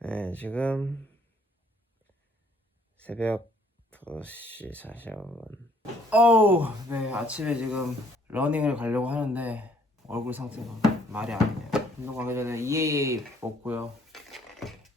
네, 지금 새벽 2시 40분. 어우, 네, 아침에 지금 러닝을 가려고 하는데 얼굴 상태가 말이 아니네요. 운동 가기 전에 EAA 먹고요.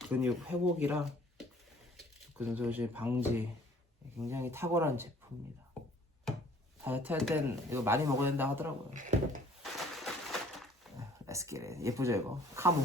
근육 회복이랑 근소실 방지 굉장히 탁월한 제품입니다. 다이어트 할 땐 이거 많이 먹어야 된다 하더라고요. Let's get it. 예쁘죠 이거? 카모.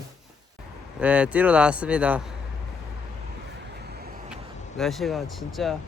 네, 뛰러 나왔습니다. 날씨가 진짜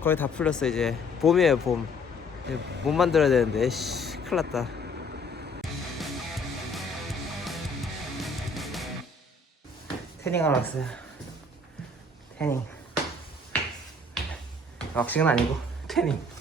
거의 다 풀렸어 이제 봄이에요 봄. 못 만들어야 되는데 씨 큰일 났다. 태닝하러 왔어요. 태닝. 왁싱은 아니고 태닝.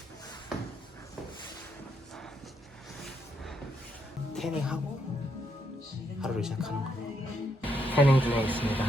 태닝 중에 있습니다.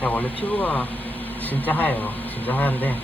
제가 원래 피부가 진짜 하얘요. 진짜 하얀데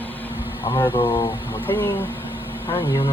아무래도 뭐 태닝 하는 이유는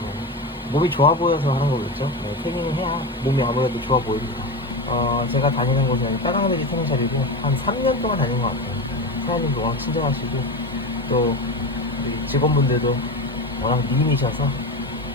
음, 몸이 좋아 보여서 하는 거겠죠. 네, 태닝을 해야 몸이 아무래도 좋아 보입니다. 어, 제가 다니는 곳은 빨강돼지 태닝샵이고 한 3년 동안 다닌 것 같아요. 사장님도 워낙 친절하시고 또 직원분들도 워낙 미인이셔서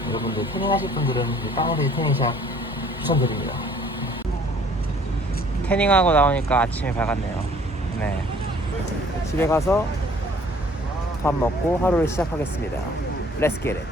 여러분들 태닝하실 분들은 이 빨강돼지 태닝샵 추천드립니다. 태닝하고 나오니까 아침이 밝았네요. 네. 집에 가서 밥 먹고 하루를 시작하겠습니다. Let's get it.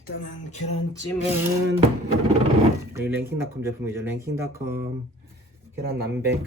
일단은 계란찜은 여기 랭킹닷컴 제품이죠. 랭킹닷컴 계란 남백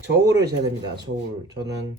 저울을 재야 됩니다. 저울 저는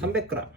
300g.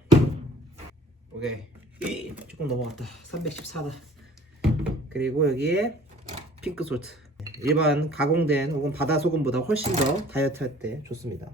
오케이 이, 조금 넘어갔다. 314다. 그리고 여기에 핑크 솔트. 일반 가공된 혹은 바다 소금보다 훨씬 더 다이어트 할 때 좋습니다.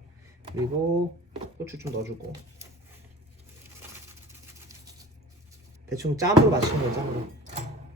그리고 고추 좀 넣어주고 대충 짬으로 맞추는 거예요. 짬으로.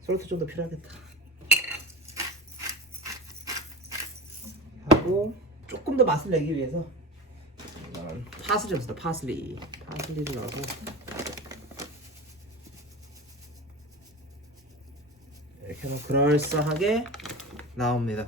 솔트 좀 더 필요하겠다. 하고 조금 더 맛을 내기 위해서 파슬리 없습니다. 파슬리. 파슬리를 넣고 이렇게 하면 그럴싸하게 나옵니다.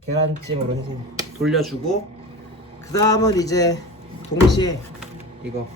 계란찜으로 해서 돌려주고 그 다음은 이제 동시에 이거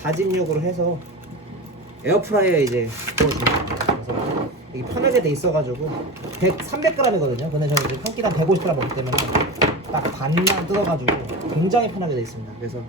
다진 육으로 해서 에어프라이어에 이제 구워줍니다. 그래서 이게 편하게 돼 있어가지고 100, 300g이거든요. 근데 저는 이제 한 끼당 150g 먹기 때문에 딱 반만 뜯어가지고 굉장히 편하게 돼 있습니다. 그래서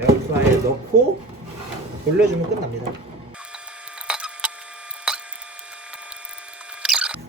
에어프라이어에 넣고 돌려주면 끝납니다.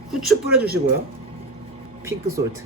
후추 뿌려주시고요. 핑크 솔트.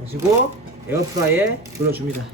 마시고 에어프라이에 돌려줍니다.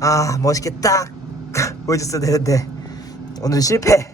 아 멋있게 딱 보여줬어야 되는데 오늘 실패.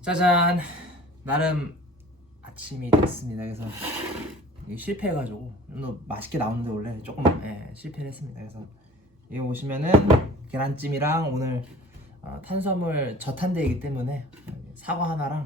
짜잔 나름 아침이 됐습니다. 그래서 실패해가지고 좀 맛있게 나오는데 원래 조금 예, 실패를 했습니다. 그래서 여기 보시면은 계란찜이랑 오늘 어, 탄수화물 저탄대이기 때문에 사과 하나랑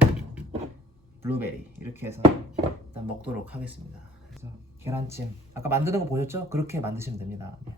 블루베리 이렇게 해서 일단 먹도록 하겠습니다. 그래서 계란찜 아까 만드는 거 보셨죠? 그렇게 만드시면 됩니다. 네.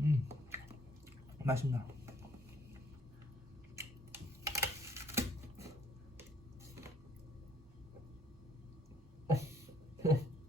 음 맛있다.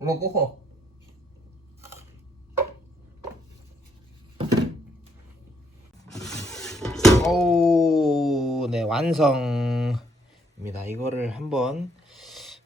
엄마 꼬코. 오, 네 완성입니다. 이거를 한번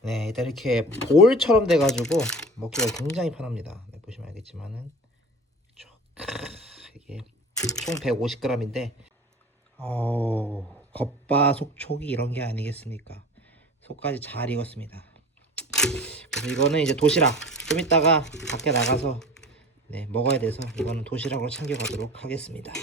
네 일단 이렇게 볼처럼 돼가지고 먹기가 굉장히 편합니다. 네, 보시면 알겠지만은 쭉 이게 총 150g인데 어 겉바 속촉이 이런 게 아니겠습니까? 속까지 잘 익었습니다. 그래서 이거는 이제 도시락 좀 이따가 밖에 나가서 네, 먹어야 돼서 이거는 도시락으로 챙겨가도록 하겠습니다.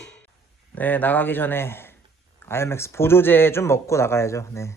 네 나가기 전에 IMX 보조제 좀 먹고 나가야죠. 네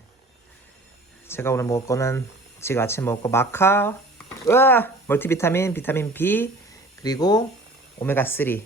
제가 오늘 먹을 거는 지금 아침 거 마카, 으아 멀티비타민, 비타민 B 그리고 오메가 3.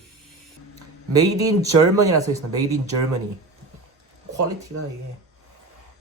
Made in Germany라 써 있습니다. Made in Germany. 퀄리티가 이게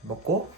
먹고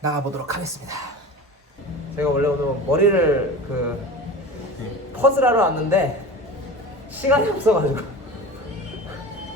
나가보도록 하겠습니다. 제가 원래 오늘 머리를 그 퍼즐하러 왔는데 시간이 없어가지고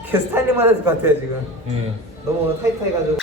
개 스타일링만 해야 될 것 같아요 지금. 예. 너무 오늘 타이트해가지고.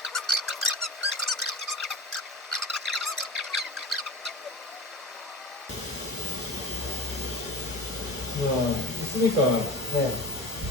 뭐야 있으니까 네.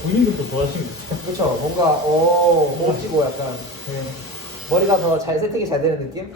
본인들도 좋아하시는 거죠? 그렇죠. 뭔가 오 멋지고 약간 예. 머리가 더 잘 세팅이 잘 되는 느낌?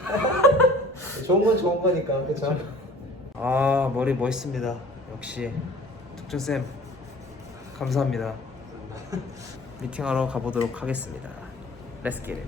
좋은 건 좋은 거니까 그렇죠. 아 머리 멋있습니다. 역시 득준 쌤 감사합니다. 미팅하러 가보도록 하겠습니다. Let's get it.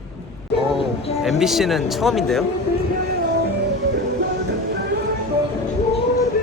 오 MBC는 처음인데요?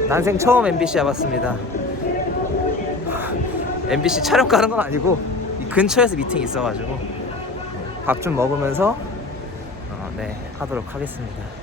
난생 처음 MBC 와봤습니다. MBC 촬영 가는 건 아니고 이 근처에서 미팅이 있어가지고 밥 좀 먹으면서 어, 네 하도록 하겠습니다.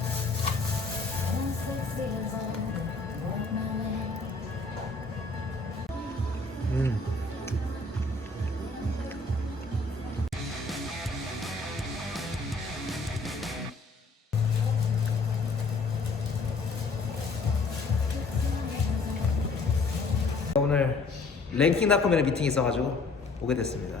오늘 랭킹닷컴이랑 미팅이 있어가지고 오게 됐습니다.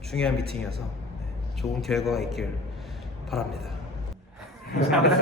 중요한 미팅이어서 네, 좋은 결과가 있길 바랍니다.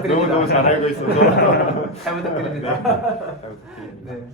너무 너무 잘 알고 있어서 잘 부탁드립니다. 네.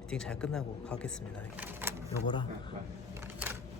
미팅 잘 끝나고 가겠습니다. 요거랑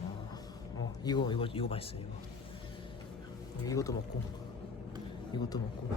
어, 어 이거 이거 이거 맛있어 이거. 이것도 먹고 이것도 먹고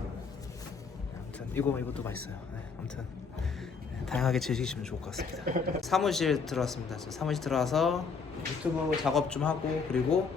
아무튼 이거 이것도 맛있어요. 네, 아무튼 네, 다양하게 즐기시면 좋을 것 같습니다. 사무실 들어왔습니다. 저 사무실 들어와서 유튜브 작업 좀 하고 그리고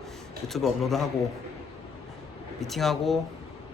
유튜브 업로드하고 미팅하고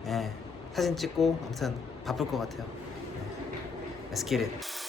예, 사진 찍고 아무튼 바쁠 것 같아요. 네. Let's get it.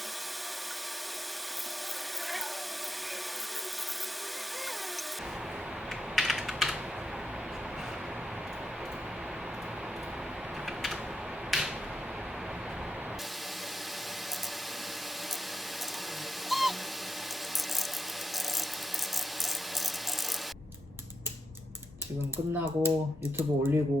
지금 끝나고 유튜브 올리고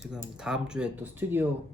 지금 다음 주에 또 스튜디오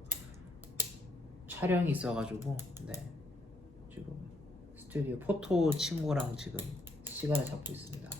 촬영이 있어가지고 네. 지금 스튜디오 포토 친구랑 지금 시간을 잡고 있습니다.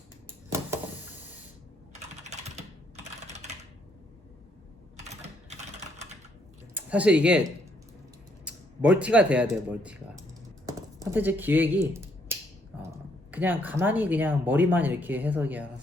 사실 이게 멀티가 돼야 돼요 멀티가. 컨텐츠 기획이 어, 그냥 가만히 그냥 머리만 이렇게 해서 그냥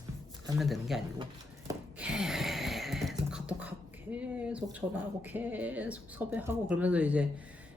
하면 되는 게 아니고 계속 카톡하고 계속 전화하고 계속 섭외하고 그러면서 이제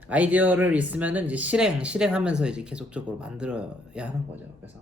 아이디어를 있으면은 이제 실행 실행하면서 이제 계속적으로 만들어야 하는 거죠. 그래서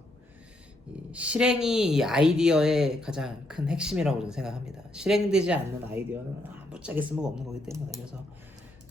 이 실행이 이 아이디어의 가장 큰 핵심이라고 저는 생각합니다. 실행되지 않는 아이디어는 아무짝에 쓸모가 없는 거기 때문에 그래서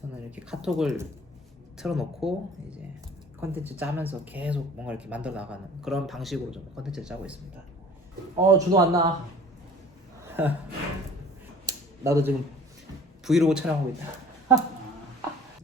저는 이렇게 카톡을 틀어놓고 이제 컨텐츠 짜면서 계속 뭔가 이렇게 만들어 나가는 그런 방식으로 좀 컨텐츠를 짜고 있습니다. 어 준호 왔나? 나도 지금 브이로그 촬영하고 있다.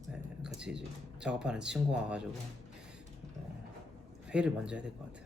네, 같이 이제 작업하는 친구 와가지고 어, 회의를 먼저 해야 될 것 같아요.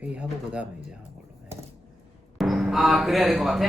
회의하고 그 다음에 이제 하는 걸로. 네. 아 그래야 될 것 같아?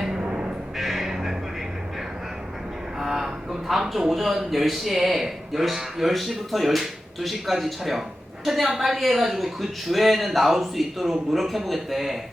아 그럼 다음 주 오전 10시에 10시, 10시부터 12시까지 촬영. 최대한 빨리 해가지고 그 주에는 나올 수 있도록 노력해 보겠대.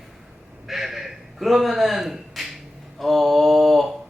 그러면은 어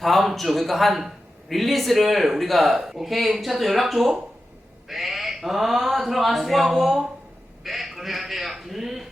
다음 주 그러니까 한 릴리스를 우리가 오케이 우차 또 연락 줘. 네. 어 들어가 수고하고. 네 그래야돼요. 음.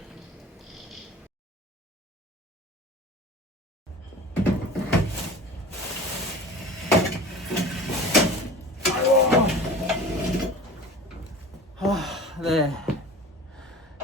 아, 네.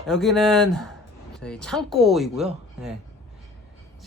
여기는 저희 창고이고요. 네.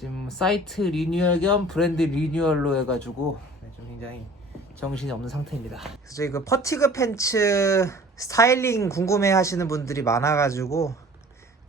지금 사이트 리뉴얼 겸 브랜드 리뉴얼로 해가지고 네, 좀 굉장히 정신이 없는 상태입니다. 그래서 저희 그 퍼티그 팬츠 스타일링 궁금해 하시는 분들이 많아가지고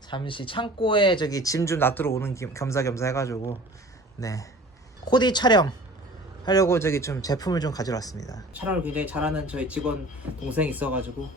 잠시 창고에 저기 짐 좀 놔두러 오는 겸- 겸사겸사 해가지고 네 코디 촬영 하려고 저기 좀 제품을 좀 가지러 왔습니다. 촬영을 굉장히 잘하는 저희 직원 동생이 있어가지고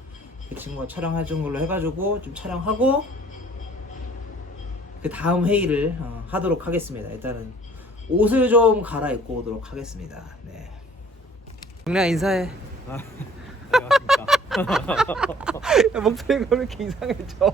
그 친구가 촬영해준 걸로 해가지고 좀 촬영하고 그 다음 회의를 어, 하도록 하겠습니다. 일단은 옷을 좀 갈아입고 오도록 하겠습니다. 네. 정량 인사해. 야, 목소리가 왜 이렇게 이상해져?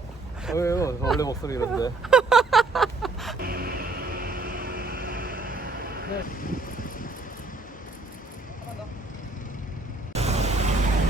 왜요? 원래 목소리 이런데.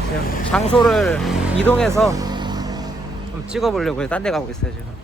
지금 장소를 이동해서 좀 찍어보려고요. 딴데 가고 있어요 지금.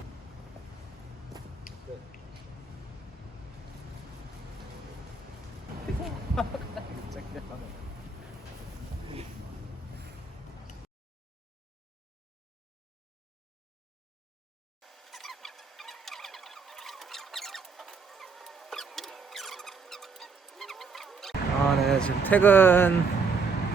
아, 네. 지금 퇴근,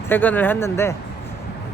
퇴근을 했는데,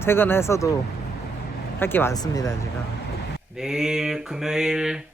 퇴근해서도 할 게 많습니다, 지금. 내일 금요일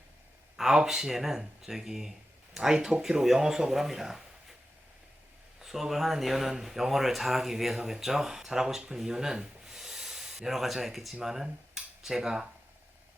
9시에는 저기 아이토키로 영어 수업을 합니다. 수업을 하는 이유는 영어를 잘하기 위해서겠죠. 잘하고 싶은 이유는 여러 가지가 있겠지만은 제가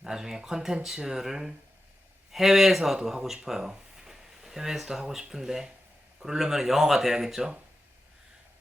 나중에 컨텐츠를 해외에서도 하고 싶어요. 해외에서도 하고 싶은데 그러려면 영어가 돼야겠죠.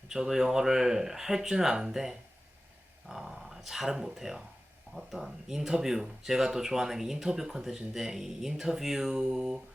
저도 영어를 할 줄은 아는데 어, 잘은 못해요. 어떤 인터뷰 제가 또 좋아하는 게 인터뷰 컨텐츠인데 이 인터뷰어로서의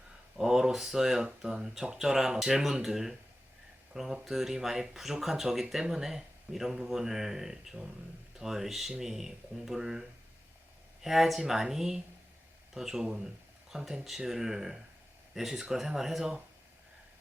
어떤 적절한 질문들 그런 것들이 많이 부족한 저기 때문에 이런 부분을 좀 더 열심히 공부를 해야지만이 더 좋은 컨텐츠를 낼 수 있을 거라 생각을 해서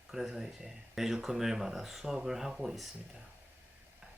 그래서 이제 매주 금요일마다 수업을 하고 있습니다.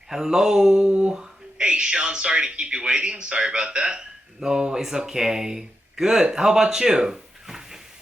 Hello. Hey, Sean, sorry to keep you waiting. Sorry about that. No, it's okay. Good. How about you?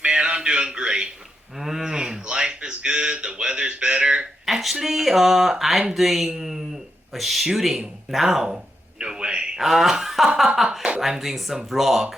Man, I'm doing great. Mm. Life is good, the weather's better. Actually, uh, I'm doing a shooting now. No way. Uh, I'm doing some vlog.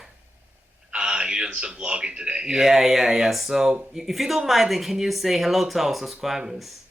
Ah, you're doing some vlogging today. Yeah, yeah, yeah. So, i- if you don't mind, then can you say hello to our subscribers?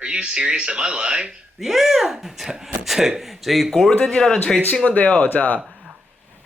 Are you serious? Am I live? Yeah. 자, 저, 저희 골든이라는 저희 친구인데요. 자,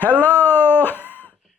hello.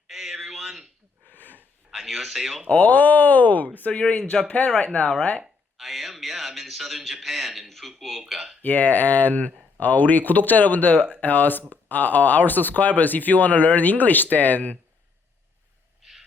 Hey, everyone. 안녕하세요. Oh, so you're in Japan right now, right? I am, yeah. I'm in southern Japan, in Fukuoka. Yeah, and 어, 우리 구독자 여러분들, 어, 스- 어, 어, our subscribers, if you want to learn English, then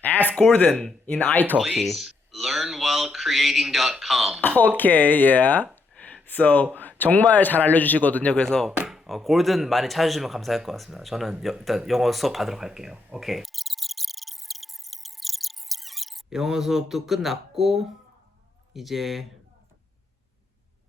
ask Gordon in iTalki. Please, learnwhilecreating.com. Okay, yeah. So 정말 잘 알려주시거든요. 그래서 어, 골든 많이 찾아주시면 감사할 것 같습니다. 저는 여- 일단 영어 수업 받으러 갈게요. 오케이. 영어 수업도 끝났고 이제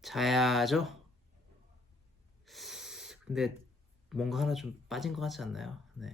자야죠. 근데 뭔가 하나 좀 빠진 것 같지 않나요? 네.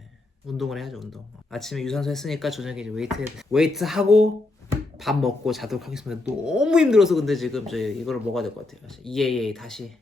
운동을 해야죠, 운동. 아침에 유산소 했으니까 저녁에 이제 웨이트 웨이트 하고 밥 먹고 자도록 하겠습니다. 너무 힘들어서 근데 지금 저희 이거를 먹어야 될 것 같아요. 예예 다시.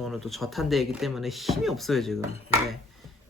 오늘 또 저탄대이기 때문에 힘이 없어요 지금. 근데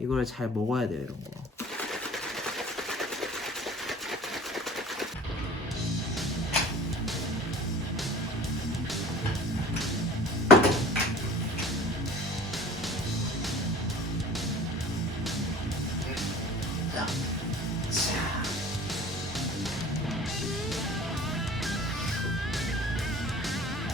이걸 잘 먹어야 돼요 이런 거.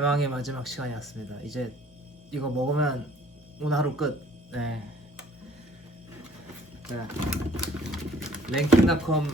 대망의 마지막 시간이었습니다. 이제 이거 먹으면 오늘 하루 끝. 네. 자, 랭킹닷컴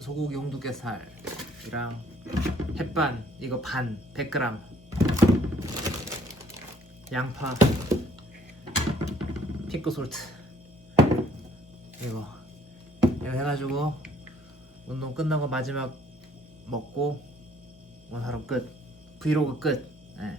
소고기 홍두깨살이랑 햇반 이거 반 100g 양파 피크 솔트 이거 이거 해가지고 운동 끝나고 마지막 먹고 오늘 하루 끝 브이로그 끝. 네.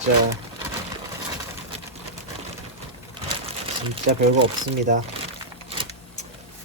진짜 진짜 별거 없습니다.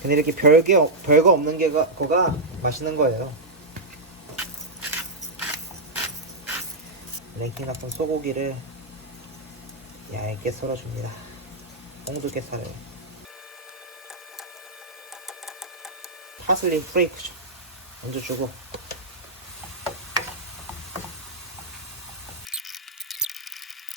근데 이렇게 별게 없- 별거 없는 게가 거가 맛있는 거예요. 랭킹 같은 소고기를 얇게 썰어줍니다. 홍두깨살을. 파슬리 프레이크죠. 얹어주고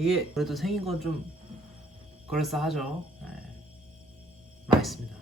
이게 그래도 생긴 건 좀 그럴싸하죠 네. 맛있습니다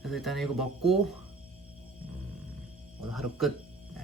그래서 일단 이거 먹고 음, 오늘 하루 끝 네.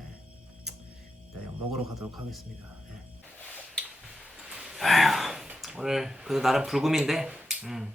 일단 이거 먹으러 가도록 하겠습니다 네. 아휴, 오늘 그래도 나름 불금인데 음,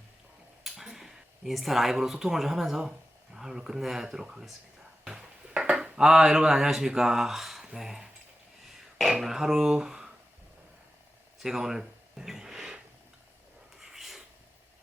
인스타 라이브로 소통을 좀 하면서 하루를 끝내도록 하겠습니다. 아 여러분 안녕하십니까. 네 오늘 하루 제가 오늘 네.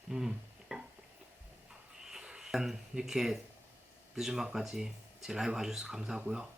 음 일단 이렇게 늦은 밤까지 제 라이브 봐주셔서 감사하고요.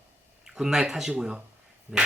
굿나잇 하시고요. 네.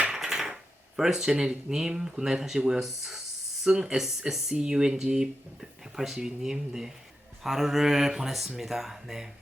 First 제네릭님 굿나잇 하시고요. 승 S S E U N G 182님 네 하루를 보냈습니다. 네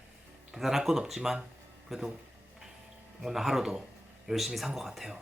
대단할 건 없지만 그래도 오늘 하루도 열심히 산 것 같아요.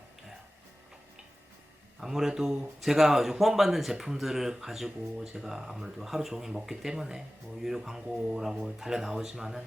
네. 아무래도 제가 이제 후원받는 제품들을 가지고 제가 아무래도 하루 종일 먹기 때문에 뭐 유료 광고라고 달려 나오지만은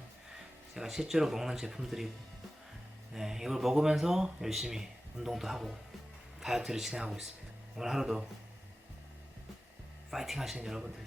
제가 실제로 먹는 제품들이고 네 이걸 먹으면서 열심히 운동도 하고 다이어트를 진행하고 있습니다. 오늘 하루도 파이팅 하시는 여러분들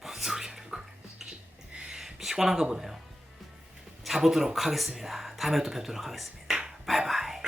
뭔 소리 하는 거야 피곤한가 보네요 자보도록 하겠습니다 다음에 또 뵙도록 하겠습니다 바이바이